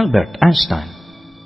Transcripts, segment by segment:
Albert Einstein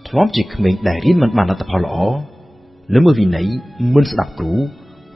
ធ្លាប់ជាក្មេងដែលរៀនមិនបានលទ្ធផលល្អលើមើលវិន័យមិនស្ដាប់គ្រូ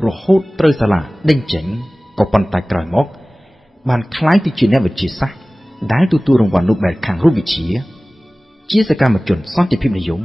រហូតត្រូវសាលាដេញចេញក៏ប៉ុន្តែក្រោយមក បានក្លាយទៅជាអ្នកវិទ្យាសាស្ត្រដែលទទួលរង្វាន់ Nobel ខាងរូបវិទ្យាជាសកម្មជនសន្តិភាពនិយម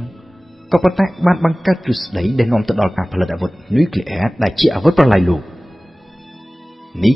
ក៏ប៉ុន្តែបានបង្កើតទ្រឹស្ដីដែលនាំទៅដល់ការផលិតអាវុធនុយក្លេអ៊ែរដែលជាអាវុធប្រឡាយលោកនេះ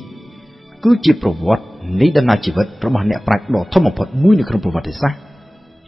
គឺជាប្រវត្តិនៃដំណើរជីវិតរបស់អ្នកប្រាជ្ញដ៏ធំបំផុតមួយនៅក្នុងប្រវត្តិសាស្ត្រ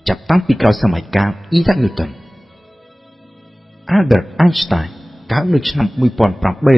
ចាប់តាំងពីក្រោយសម័យកាល Isaac Newton Albert Einstein កើតនៅឆ្នាំ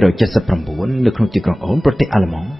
1879នៅក្នុងទីក្រុងអូនប្រទេសអាល្លឺម៉ង់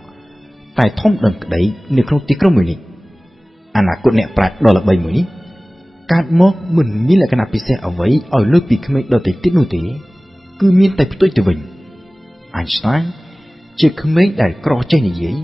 តែធំដឹងក្តីនៅក្នុងទីក្រុងមួយនេះអនាគតអ្នកប្រាជ្ញដ៏ល្បីមួយនេះកើតមកមិនមានលក្ខណៈពិសេសអ្វីឲ្យលើសពីក្មេងដទៃទៀតនោះទេ គឺមានតែផ្ទុយទៅវិញ Einstein ជាក្មេងដែលក្រចេះនិយាយ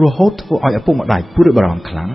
រហូតធ្វើឲ្យឪពុកម្ដាយព្រួយបារម្ភខ្លាំង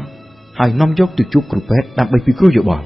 ហើយនាំយកទៅជួបគ្រូពេទ្យដើម្បីពិគ្រោះយោបល់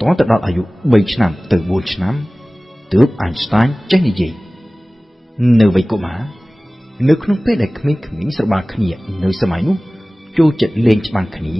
តទៅដល់អាយុ3ឆ្នាំទៅ4ឆ្នាំទើប Einstein ចេះនិយាយនៅវ័យកុមារនៅក្នុងពេលដែលក្មេងៗស្របាលគ្នានៅសម័យនោះចូលចិត្តលេងច្បាំងគ្នា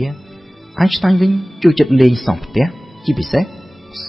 Einstein វិញចូលចិត្តលេងសង់ផ្ទះជាពិសេស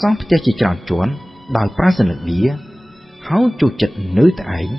សង់ផ្ទះជាច្រើនជាន់ដោយប្រើសន្លឹកវាហើយចូលចិត្តនៅតែឯង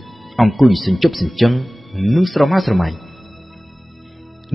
អង្គុយសិញ្ជប់សិញ្ជឹងនិងស្រមើស្រមៃ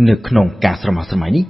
នៅក្នុងការស្រមោះស្រមៃនេះ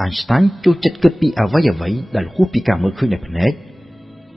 អាញ់ស្តាញចូលចិត្តគិតពីអ្វីអ្វីដែលហួសពីការមើលឃើញដោយភ្នែក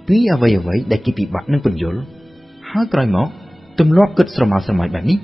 ពីអ្វីអ្វីដែលគេពិបាកនឹងពន្យល់ហើយក្រោយមកទម្លាប់គិតស្រមោះស្រមៃបែបនេះ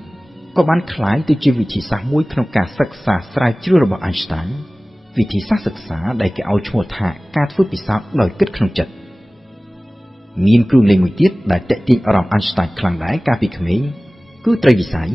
ក៏បានក្លាយទៅជាវិធីសាស្ត្រមួយក្នុងការសិក្សាស្រាវជ្រាវរបស់អាញ់ស្តាញវិធីសាស្ត្រសិក្សាដែលគេឲ្យឈ្មោះថាការធ្វើពិសោធន៍ដោយគិតក្នុងចិត្តមានគ្រឿងលេខមួយទៀតដែលតេទាញអារម្មណ៍អាញ់ស្តាញខ្លាំងដែរកាលពីក្មេងគឺត្រីវិស័យ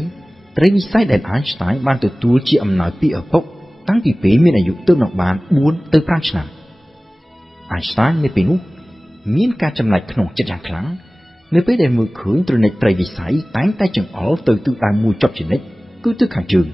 ត្រីវិស័យដែល Einstein បានទទួលជាអំណោយពីឪពុកតាំងពីពេលមានអាយុទើបនឹងបាន4ទៅ5ឆ្នាំ Einstein នៅពេលនោះមានការចំណាច់ក្នុងចិត្តយ៉ាងខ្លាំងនៅពេលដែលមើលឃើញត្រនិចត្រីវិស័យតែងតែចង្អុលទៅទិសដៅមួយចប់ជានិច្ចគឺទិសខាងជើង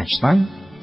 Einstein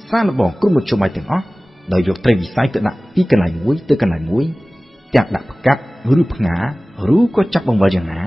សាឡបងគ្រប់មធ្យោបាយទាំងអស់ដោយយកត្រីវិស័យទៅដាក់ពីកន្លែងមួយទៅកន្លែងមួយទាំងដាក់ផ្កាត់ឬផ្ងាឬក៏ចាប់បង្វិលយ៉ាងណា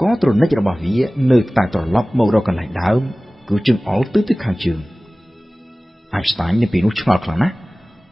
ក៏ត្រនិចរបស់វានៅតែត្រឡប់មករកកន្លែងដើមគឺជើងអល់ទៅទិសខាងជើង Einstein នៅពេលនោះឆ្ងល់ខ្លាំងណាស់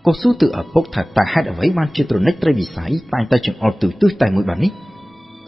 ក៏សួរទៅឪពុកថាតើហេតុអ្វីបានជាត្រនិចត្រីវិស័យតែងតែចង្អុលទៅទិសតែមួយបែបនេះ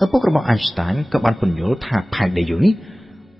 ឪពុករបស់ Einstein ក៏បានពន្យល់ថាផែនដីយើងនេះ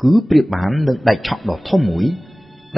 គឺប្រៀបបាននឹងដែកឆក់ដ៏ធំមួយ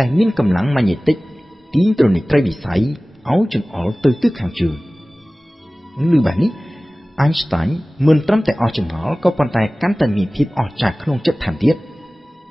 ដែលមានកម្លាំងម៉ាញេទិកទាញត្រនិចត្រីវិស័យឲ្យចង្អុលទៅទិសខាងជើងឬបែបនេះ Einstein មិនត្រឹមតែអស់ចម្ងល់ក៏ប៉ុន្តែកាន់តែមានភាពអស្ចារ្យក្នុងចិត្តថែមទៀត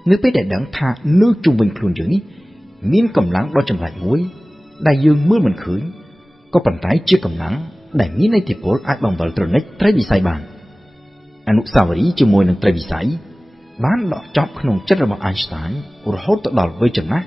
នៅពេលដែលដឹងថានៅជុំវិញខ្លួនយើងនេះមានកម្លាំងដ៏ចម្លែកមួយ ដែលយើងមើលមិនឃើញក៏ប៉ុន្តែជាកម្លាំងដែលមានឥទ្ធិពលអាចបង្វិលត្រនិចត្រីវិស័យបានអនុស្សាវរីយ៍ជាមួយនឹងត្រីវិស័យបានដកចប់ក្នុងចិត្តរបស់ Einstein រហូតទៅដល់វ័យចំណាស់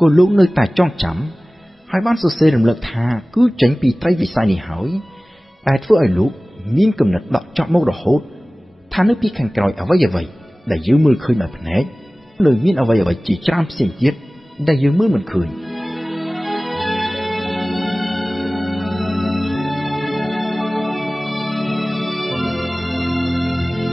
ក៏លោកនៅតែចងចាំហើយបានសរសេររំលឹកថាគឺចេញពីត្រីវិស័យនេះហើយដែលធ្វើឲ្យលោក មានគំនិតដកចប់មករហូតថានៅពីខាងក្រោយអ្វីអ្វីដែលយើងមើលឃើញដោយភ្នែកនៅមានអ្វីអ្វីជាច្រើនផ្សេងទៀតដែលយើងមើលមិនឃើញ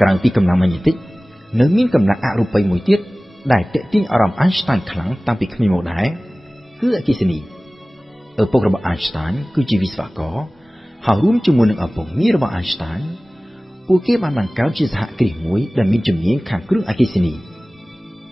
ក្រៅពីកម្លាំងម៉ាញេទិកនៅមានកម្លាំងអរូបីមួយទៀតដែលតេទៀងអារម្មណ៍ Einstein ខ្លាំងតាំងពីក្មេងមកដែរ គឺអគិសនីឪពុករបស់ Einstein គឺជាវិស្វករហើយរួមជាមួយនឹងឪពុកមីរបស់ Einstein ពួកគេបានបង្កើតជាសហគ្រាសមួយដែលមានជំនាញខាងគ្រឿងអគ្គិសនី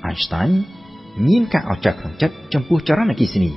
Einstein មានការអស្ចារ្យក្នុងចិត្តចំពោះចរន្តអគ្គិសនី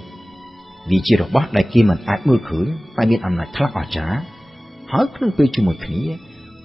វាជារបស់ដែលគេមិនអាចមើលឃើញតែមានអំណាចខ្លាំងអស្ចារ្យហើយក្នុងពេលជាមួយគ្នា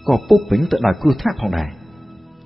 ក៏ពុះពេញទៅដោយគ្រោះថ្នាក់ផងដែរ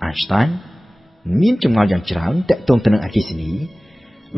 Einstein មានចម្ងល់យ៉ាងច្រើនតាក់ទងទៅនឹងអគ្គិសនី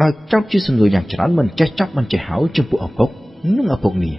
ដោយចោទជាសំណួរយ៉ាងច្រើនមិនចេះចប់មិនចេះហើយចំពោះឪពុកនិងឪពុកមា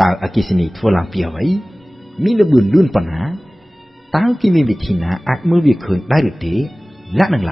តើអគ្គិសនីធ្វើឡើងពីអ្វីមានល្បឿនលឿនប៉ុណ្ណាតើគេមានវិធីណាអាចមើលវាឃើញដែរឬទេលាក់នឹង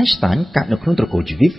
អៃស្តាញកើតនៅក្នុងត្រកូលជីវិត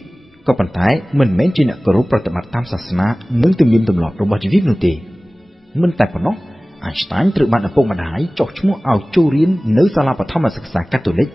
ក៏ប៉ុន្តែមិនមែនជាអ្នកគោរពប្រតិបត្តិតាមសាសនានិងទំនៀមទម្លាប់របស់ជីវិតនោះទេមិនតែប៉ុណ្ណោះ Einstein ត្រូវបានឪពុកម្ដាយចុះឈ្មោះឲ្យចូលរៀននៅសាលាបឋមសិក្សាកាតូលិក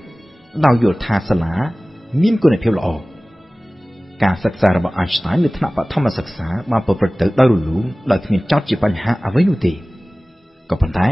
ដោយយល់ថាសាលាមានគុណភាពល្អការសិក្សារបស់ Einstein នៅថ្នាក់បឋមសិក្សាបានប្រព្រឹត្តទៅដោយរលូនដោយគ្មានចោតជាបញ្ហាអ្វីនោះទេក៏ប៉ុន្តែ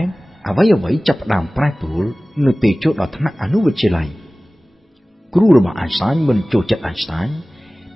អ្វីអ្វីចាប់ផ្ដើមប្រែប្រួលនៅពេលចូលដល់ថ្នាក់អនុវិទ្យាល័យ គ្រូរបស់ Einstein មិនចូលចិត្ត Einstein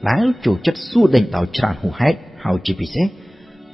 ដែលចូលចិត្តសួរដេញដោយច្រើនហួសហេតុហើយជាពិសេស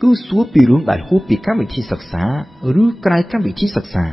គឺសួរពីរឿងដែលហួសពីកម្មវិធីសិក្សាឬក្រៅកម្មវិធីសិក្សា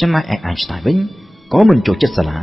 ចំណែកឯ Einstein វិញក៏មិនចូលចិត្តសាលា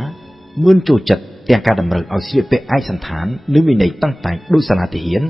មិនចូលចិត្តទាំងការតម្រូវឲ្យស្លៀកពាក់ឯកសន្តាននិងវិន័យតឹងតែងដោយសាលាទាហាន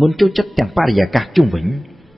មិនចូលចិត្តទាំងបរិយាកាសជុំវិញ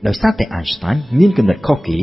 ដោយសារតែ Einstein មានគំនិតខុសគេ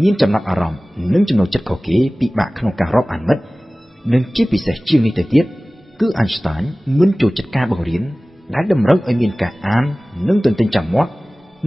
មានចំណាប់អារម្មណ៍និងចំណូលចិត្តខុសគេពិបាកក្នុងការរាប់អានមិត្ត និងជាពិសេសជាងនេះទៅទៀតគឺ Einstein មិនចូលចិត្តការបង្រៀនដែលតម្រូវឲ្យមានការអាន និងទន្ទិញចាំមាត់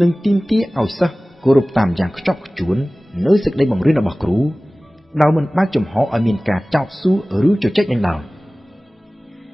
និងទីមទាឲ្យសិស្សគោរពតាមយ៉ាងខ្ជាប់ខ្ជួននៅសេចក្តីបង្រៀនរបស់គ្រូដោយមិនបើកចំហឲ្យមានការចោទសួរឬជជែកនឹងឡើយ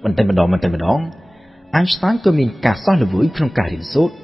បន្តិចម្ដងបន្តិចម្ដង Einstein ក៏មានការសោះល្វើយក្នុងការរៀនសូត្រ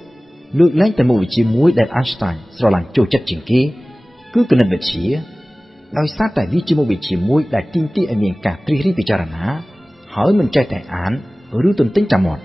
លើកលែងតែមុខវិជ្ជាមួយដែល Einstein ស្រឡាញ់ចូលចិត្តជាងគេគឺគណិតវិទ្យា ដោយសារតែវាជាមុខវិជ្ជាមួយដែលទីមទីឲ្យមានការត្រិះរិះពិចារណា ហើយមិនចេះតែអានឬទន្ទិញចាំមាត់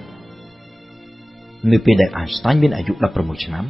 នៅពេលដែល Einstein មានអាយុ16ឆ្នាំ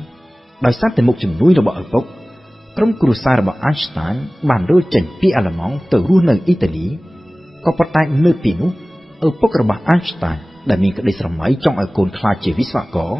ដោយសារតែមុខជំនួយរបស់ឪពុកក្រុមគ្រួសាររបស់ Einstein បានរើចេញពីអាល្លឺម៉ង់ទៅរស់នៅអ៊ីតាលីក៏ប៉ុន្តែនៅពេលនោះឪពុករបស់ Einstein ដែលមានក្តីស្រមៃចង់ឲ្យកូនក្លាយជាវិស្វករ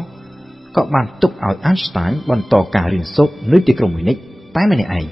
ក៏បានទុកឲ្យ Einstein បន្តការរៀនសូត្រនៅទីក្រុងមីនិចតែម្នាក់ឯង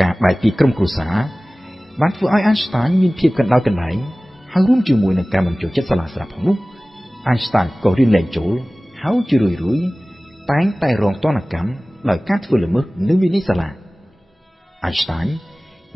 ការបែកពីក្រុមគ្រួសារបានធ្វើឲ្យ Einstein មានភាពកណ្ដោយកណ្ដែងហើយរួមជាមួយនឹងការមិនចូលចិត្តសាលាស្រាប់ផងនោះ Einstein ក៏រៀនលែងចូលហើយជារឿយរឿយតែងតែរងទណ្ឌកម្មដោយការធ្វើល្មើសនៅវិន័យសាលា Einstein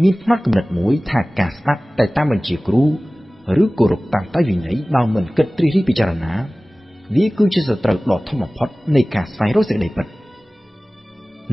មានផ្នត់គំនិតមួយថាការស្ដាប់តែតាមបញ្ជាគ្រូឬគោរពតាមតែវិន័យដោយមិនគិតត្រិះរិះពិចារណាវាគឺជាសត្រូវដ៏ធំបំផុតនៃការស្វែងរកសេចក្តីពិត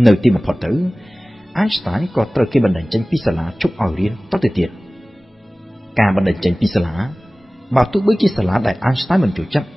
នៅទីបំផុតទៅ Einstein ក៏ត្រូវគេបណ្តេញចេញពីសាលាជប់ឲ្យរៀនតទៅទៀតការបណ្តេញចេញពីសាលាបើទោះបីជាសាលាដែល Einstein មិនចូលចិត្ត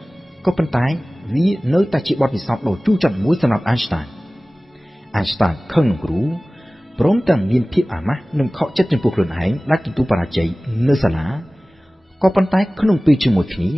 ក៏ប៉ុន្តែវានៅតែជាបទពិសោធន៍ដ៏ជូរចត់មួយសម្រាប់ Einstein Einstein ខឹងនឹងគ្រូព្រមទាំងមានភាពអាម៉ាស់និងខកចិត្តចំពោះខ្លួនឯងដែលទទួលបរាជ័យនៅសាលាក៏ប៉ុន្តែក្នុងពេលជាមួយគ្នា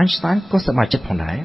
Einstein ក៏សប្បាយចិត្តផងដែរ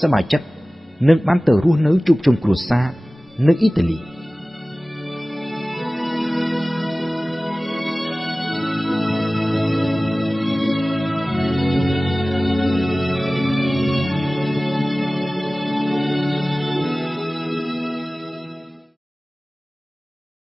សប្បាយចិត្តនឹងបានទៅរស់នៅជួបជុំគ្រួសារនៅអ៊ីតាលី